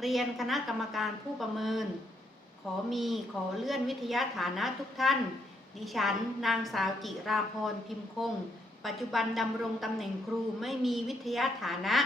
เรียนคณะกรรมการผู้ประเมิน ขอมีขอเลื่อนวิทยาฐานะทุกท่าน ดิฉัน นางสาวจิราพรพิมพ์คง ปัจจุบันดำรงตำแหน่งครูไม่มีวิทยาฐานะ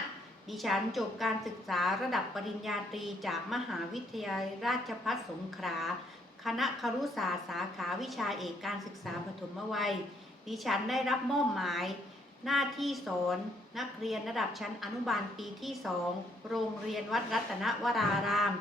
ดิฉันจบการศึกษาระดับปริญญาตรีจากมหาวิทยาลัยราชภัฏสงขลาคณะครุศาสตร์สาขาวิชาเอกการศึกษาปฐมวัย ดิฉันได้รับมอบหมาย หน้าที่สอนนักเรียนระดับชั้นอนุบาลปีที่สองโรงเรียนวัดรัตนวราราม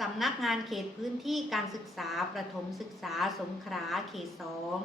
สำนักงานเขตพื้นที่การศึกษาประถมศึกษาสงขลาเขตสอง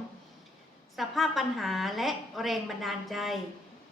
สภาพปัญหาและแรงบันดาลใจ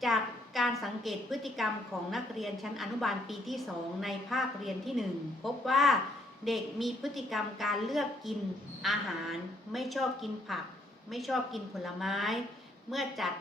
จากการสังเกตพฤติกรรมของนักเรียนชั้นอนุบาลปีที่2ในภาคเรียนที่ 1 พบว่าเด็กมีพฤติกรรมการเลือกกินอาหาร ไม่ชอบกินผัก ไม่ชอบกินผลไม้ เมื่อจัด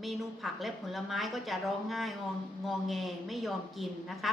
เมนูผักและผลไม้ก็จะร้องไห้งองงองแงไม่ยอมกินนะคะ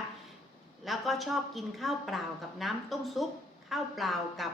แล้วก็ชอบกินข้าวเปล่ากับน้ำต้มซุป ข้าวเปล่ากับ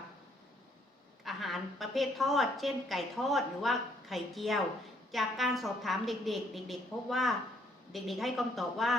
อาหารประเภททอด เช่นไก่ทอดหรือว่าไข่เจียว จากการสอบถามเด็กๆ เด็ก ๆ พบว่าเด็กๆให้คำตอบว่า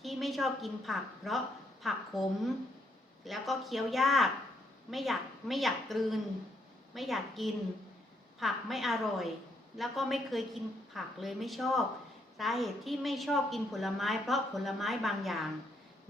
ที่ไม่ชอบกินผัก เพราะผักขม แล้วก็เคี้ยวยากไม่อยากไม่อยากกลืน ไม่อยากกิน ผักไม่อร่อย แล้วก็ไม่เคยกินผักเลยไม่ชอบ สาเหตุที่ไม่ชอบกินผลไม้ เพราะผลไม้บางอย่าง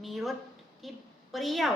มีรสที่เปรี้ยว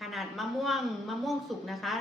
ขนาดมะม่วงมะม่วงสุกนะคะ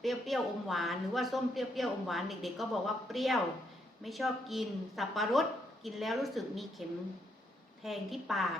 เปรี้ยวๆอมหวานหรือว่าส้มเปรี้ยวๆอมหวานเด็ก ๆ ก็บอกว่าเปรี้ยว ไม่ชอบกินสับปะรดกินแล้วรู้สึกมีเข็มแทงที่ปาก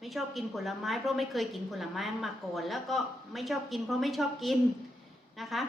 ไม่ชอบกินผลไม้ เพราะไม่เคยกินผลไม้มาก่อน แล้วก็ไม่ชอบกิน เพราะไม่ชอบกินนะคะ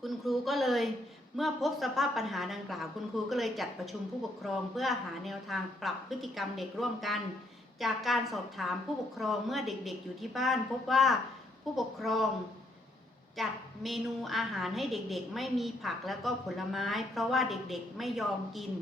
คุณครูก็เลย เมื่อพบสภาพปัญหาดังกล่าวคุณครูก็เลยจัดประชุมผู้ปกครอง เพื่อหาแนวทางปรับพฤติกรรมเด็กร่วมกัน จากการสอบถามผู้ปกครองเมื่อเด็กๆ อยู่ที่บ้าน พบว่าผู้ปกครอง จัดเมนูอาหารให้เด็กๆ ไม่มีผักแล้วก็ผลไม้ เพราะว่าเด็กๆไม่ยอมกิน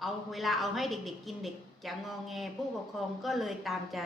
เอาเวลาเอาให้เด็กๆ กินเด็กจะงองแงผู้ปกครองก็เลยตามใจ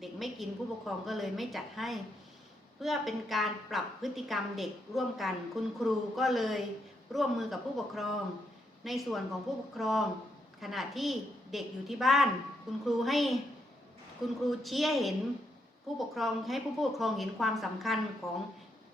เด็กไม่กินผู้ปกครองก็เลยไม่จัดให้ พื่อเป็นการปรับพฤติกรรมเด็กร่วมกัน คุณครูก็เลยร่วมมือกับผู้ปกครอง ในส่วนของผู้ปกครอง ขณะที่เด็กอยู่ที่บ้าน คุณครูให้คุณครูชี้ให้เห็นผู้ปกครองให้ผู้ปกครองเห็นความสำคัญของ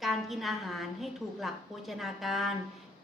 การกินอาหารให้ถูกหลักโภชนาการ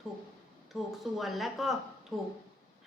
ถูกถูกส่วนและก็ถูก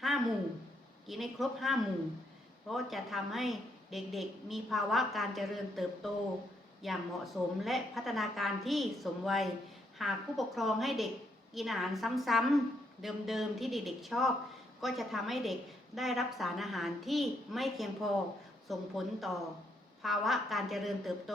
ห้าหมู่ กินให้ครบห้าหมู่ เพราะจะทำให้เด็กๆมีภาวะการเจริญเติบโต อย่างเหมาะสมและพัฒนาการที่สมวัย หากผู้ปกครองให้เด็กกินอาหารซ้ำๆเดิมๆที่เด็กๆชอบ ก็จะทำให้เด็กได้รับสารอาหารที่ไม่เพียงพอส่งผลต่อ ภาวะการเจริญเติบโต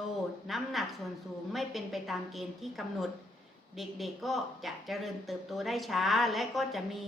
น้ำหนักส่วนสูงไม่เป็นไปตามเกณฑ์ที่กำหนด เด็กๆก็จะเจริญเติบโตได้ช้า และก็จะมี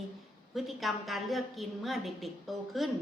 พฤติกรรมการเลือกกินเมื่อเด็กๆโตขึ้น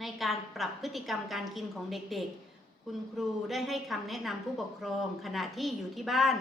ในการปรับพฤติกรรมการกินของเด็กๆ คุณครูได้ให้คำแนะนำผู้ปกครองขณะที่อยู่ที่บ้าน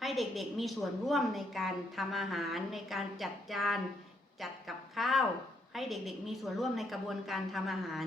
ให้เด็กๆมีส่วนร่วมในการทำอาหาร ในการจัดจาน จัดกับข้าว ให้เด็กๆ มีส่วนร่วมในกระบวนการทำอาหาร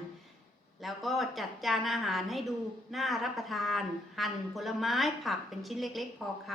แล้วก็จัดจานอาหารให้ดูน่ารับประทาน หั่นผลไม้ผักเป็นชิ้นเล็ก ๆ พอค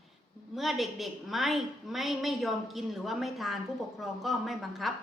ำเมื่อเด็กๆไม่ไม่ไม่ยอมกินหรือว่าไม่ทานผู้ปกครองก็ไม่บังคับ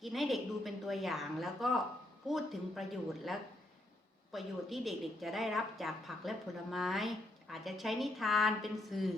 กินให้เด็กดูเป็นตัวอย่างแล้วก็พูดถึงประโยชน์และ ประโยชน์ที่เด็กๆ จะได้รับจากผักและผลไม้ อาจจะใช้นิทานเป็นสื่อ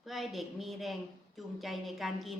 เพื่อให้เด็กมีแรงจูงใจในการกิน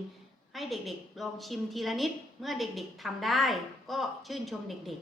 ให้เด็กๆ ลองชิมทีละนิด เมื่อเด็กๆทำได้ ก็ชื่นชมเด็ก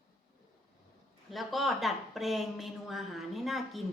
ๆ แล้วก็ดัดแปลงเมนูอาหารให้น่ากิน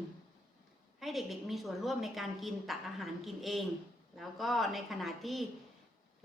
ให้เด็กๆ มีส่วนร่วมในการกินตักอาหารกินเอง แล้วก็ในขณะที่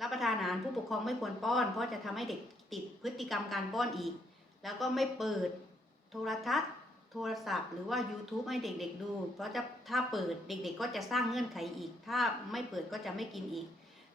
รับประทานอาหารผู้ปกครองไม่ควรป้อน เพราะจะทำให้เด็กติดพฤติกรรมการป้อนอีก แล้วก็ไม่เปิด โทรทัศน์ โทรศัพท์ หรือว่า YouTube ให้เด็กๆดู เพราะจะถ้าเปิดเด็กๆ ก็จะสร้างเงื่อนไขอีก ถ้าไม่เปิดก็จะไม่กินอีก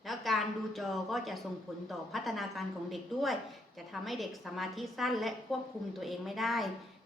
แล้วการดูจอก็จะส่งผลต่อพัฒนาการของเด็กด้วย จะทำให้เด็กสมาธิสั้นและควบคุมตัวเองไม่ได้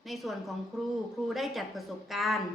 ในส่วนของครูครูได้จัดประสบการณ์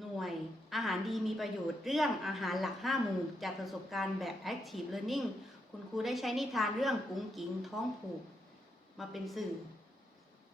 หน่วยอาหารดีมีประโยชน์เรื่องอาหารหลักห้าหมู่จากประสบการณ์แบบ active learning คุณครูได้ใช้นิทานเรื่องกุ้งกิงท้องผูก มาเป็นสื่อ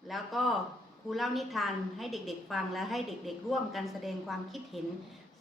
แล้วก็ครูเล่านิทานให้เด็กๆฟังและให้เด็กๆ ร่วมกันแสดงความคิดเห็น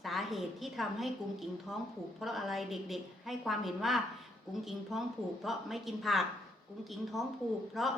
สาเหตุที่ทำให้กุ้งกิงท้องผูก เพราะอะไรเด็กๆ ให้ความเห็นว่ากุ้งกิงท้องผูก เพราะไม่กินผักกุ้งกิงท้องผูก เพราะ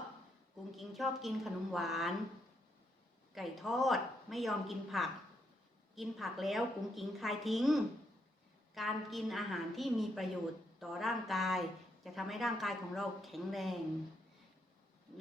กุ้งกิงชอบกินขนมหวาน ไก่ทอดไม่ยอมกินผัก กินผักแล้วกุ้งกิงคายทิ้ง การกินอาหารที่มีประโยชน์ต่อร่างกาย จะทำให้ร่างกายของเราแข็งแรง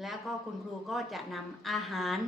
แล้วก็คุณครูก็จะนำอาหาร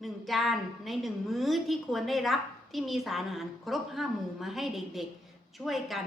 หนึ่งจานในหนึ่งมื้อที่ควรได้รับที่มีสารอาหารครบห้าหมู่มาให้เด็กๆ ช่วยกัน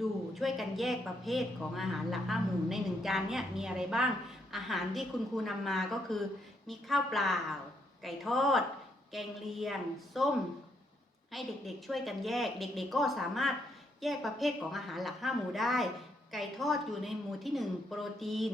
ดูช่วยกันแยกประเภทของอาหารหลักห้าหมู่ในหนึ่งจานเนี่ยมีอะไรบ้าง อาหารที่คุณครูนำมาก็คือ มีข้าวเปล่า ไก่ทอด แกงเลียง ส้ม ให้เด็กๆ ช่วยกันแยก เด็กๆ ก็สามารถแยกประเภทของอาหารหลักห้าหมู่ได้ ไก่ทอดอยู่ในหมู่ที่หนึ่งโปรตีน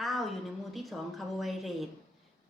ข้าวอยู่ในหมู่ที่สองคาร์โบไฮเดรต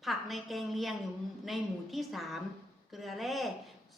ผักในแกงเลียงอยู่ในหมู่ที่สามเกลือแร่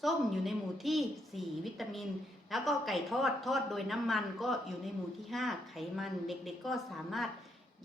ส้มอยู่ในหมู่ที่สี่วิตามิน แล้วก็ไก่ทอดทอดโดยน้ำมันก็อยู่ในหมู่ที่ห้าไขมัน เด็กๆก็สามารถ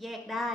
แยกได้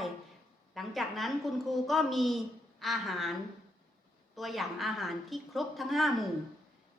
หลังจากนั้นคุณครูก็มีอาหาร ตัวอย่างอาหารที่ครบทั้ง5หมู่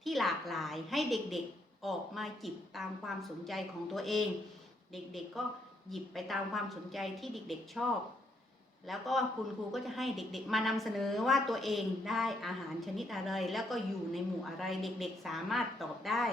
ที่หลากหลายให้เด็กๆออกมาจิบตามความสนใจของตัวเอง เด็กๆก็ หยิบไปตามความสนใจที่เด็กๆชอบ แล้วก็คุณครูก็จะให้เด็กๆ มานำเสนอว่าตัวเองได้อาหารชนิดอะไร แล้วก็อยู่ในหมู่อะไรเด็กๆ สามารถตอบได้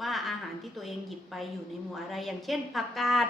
ว่าอาหารที่ตัวเองหยิบไปอยู่ในหมู่อะไร อย่างเช่นผักกาด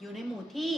อยู่ในหมู่ที่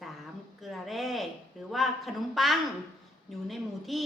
3 เกลือแร่หรือว่าขนมปัง อยู่ในหมู่ที่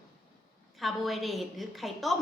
2 คาร์โบไฮเดรตหรือไข่ต้ม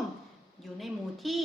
อยู่ในหมู่ที่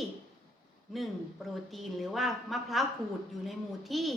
1 โปรตีน หรือว่ามะพร้าวขูดอยู่ในหมู่ที่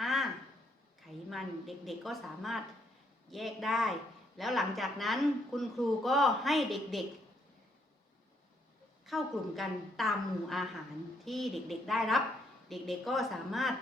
5 ไขมันเด็กๆก็สามารถแยกได้ แล้วหลังจากนั้นคุณครูก็ให้เด็กๆ เข้ากลุ่มกันตามหมู่อาหารที่เด็กๆได้รับ เด็กๆก็สามารถ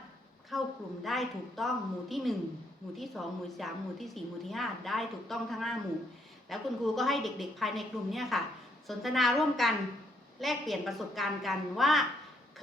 เข้ากลุ่มได้ถูกต้องหมู่ที่ 1 หมู่ที่ 2 หมู่ที่สามหมู่ที่ 4 หมู่ที่ 5 ได้ถูกต้องทั้ง5หมู่ แล้วคุณครูก็ให้เด็กๆ ภายในกลุ่มเนี่ยค่ะ สนทนาร่วมกันแลกเปลี่ยนประสบการณ์กันว่า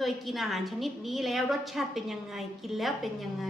เคยกินอาหารชนิดนี้แล้วรสชาติเป็นยังไง กินแล้วเป็นยังไง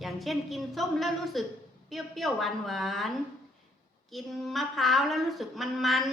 อย่างเช่นกินส้มแล้วรู้สึกเปรี้ยวๆหวานๆกินมะพร้าวแล้วรู้สึกมัน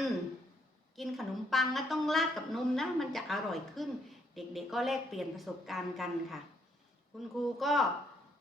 ๆ กินขนมปังก็ต้องราดกับนมนะ มันจะอร่อยขึ้น เด็กๆก็แลกเปลี่ยนประสบการณ์กันค่ะ คุณครูก็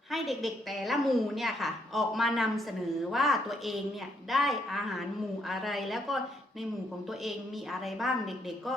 ให้เด็กๆแต่ละหมู่เนี่ยค่ะ ออกมานำเสนอว่าตัวเองเนี่ยได้อาหารหมู่อะไร แล้วก็ในหมู่ของตัวเองมีอะไรบ้างเด็ก ๆ ก็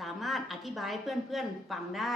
สามารถอธิบายเพื่อนๆฟังได้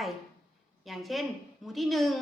อย่างเช่น หมู่ที่หนึ่ง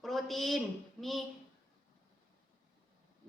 โปรตีนมี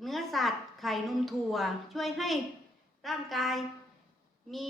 เนื้อสัตว์ไข่นมถั่ว ช่วยให้ร่างกาย มี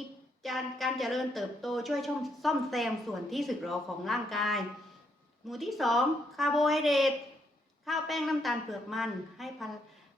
การการเจริญเติบโตช่วยช่องซ่อมแซมส่วนที่สึกหรอของร่างกาย หมู่ที่สองคาร์โบไฮเดรตข้าวแป้งน้ำตาลเปลือกมันให้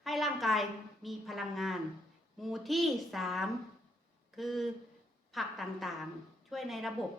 ให้ร่างกายมีพลังงาน หมู่ที่สามคือผักต่างๆ ช่วยในระบบ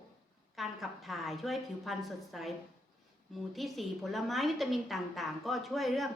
การขับถ่ายช่วยผิวพรรณสดใส หมู่ที่สี่ผลไม้วิตามินต่างๆ ก็ช่วยเรื่อง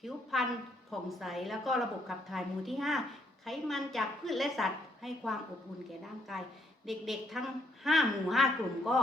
ผิวพรรณผ่องใสแล้วก็ระบบขับถ่ายหมู่ที่ห้าไขมันจากพืชและสัตว์ ให้ความอบอุ่นแก่ร่างกาย เด็กๆทั้ง 5 หมู่ 5 กลุ่มก็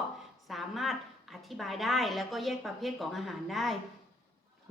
สามารถอธิบายได้แล้วก็แยกประเภทของอาหารได้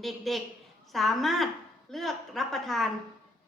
เด็กๆสามารถเลือกรับประทาน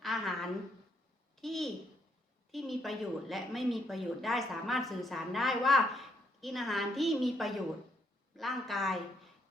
อาหารที่ ที่มีประโยชน์และไม่มีประโยชน์ได้สามารถสื่อสารได้ว่ากินอาหารที่มีประโยชน์ ร่างกาย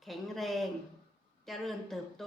แข็งแรงเจริญเติบโต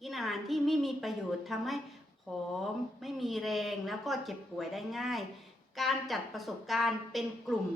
กินอาหารที่ไม่มีประโยชน์ทำให้ผอมไม่มีแรงแล้วก็เจ็บป่วยได้ง่าย การจัดประสบการณ์เป็นกลุ่ม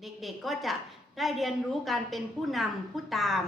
เด็กๆก็จะได้เรียนรู้การเป็นผู้นำผู้ตาม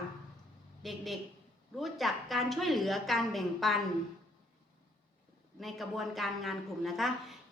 เด็กๆรู้จักการช่วยเหลือการแบ่งปัน ในกระบวนการงานกลุ่มนะคะ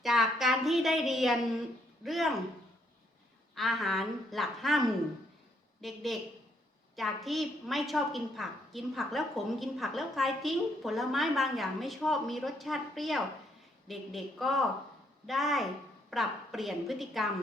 จากการที่ได้เรียนเรื่องอาหารหลักห้าหมู่เด็กๆ จากที่ไม่ชอบกินผัก กินผักแล้วขมกินผักแล้วคายทิ้ง ผลไม้บางอย่างไม่ชอบมีรสชาติเปรี้ยว เด็กๆก็ได้ปรับเปลี่ยนพฤติกรรม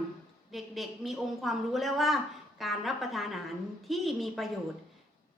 เด็กๆ มีองค์ความรู้แล้วว่า การรับประทานอาหารที่มีประโยชน์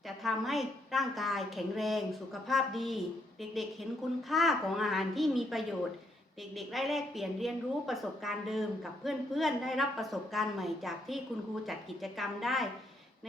จะทำให้ร่างกายแข็งแรงสุขภาพดี เด็กๆ เห็นคุณค่าของอาหารที่มีประโยชน์ เด็กๆได้แลกเปลี่ยนเรียนรู้ประสบการณ์เดิมกับเพื่อนๆ ได้รับประสบการณ์ใหม่จากที่คุณครูจัดกิจกรรมได้ใน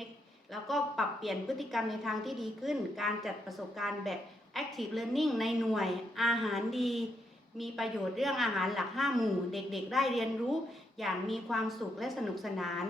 แล้วก็ปรับเปลี่ยนพฤติกรรมในทางที่ดีขึ้น การจัดประสบการณ์แบบ active learning ในหน่วยอาหารดี มีประโยชน์เรื่องอาหารหลักห้าหมู่ เด็กๆ ได้เรียนรู้อย่างมีความสุขและสนุกสนาน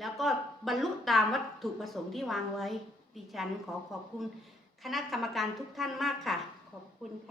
แล้วก็บรรลุตามวัตถุประสงค์ที่วางไว้ ดิฉันขอขอบคุณคณะกรรมการทุกท่านมากค่ะ ขอบคุณค่ะ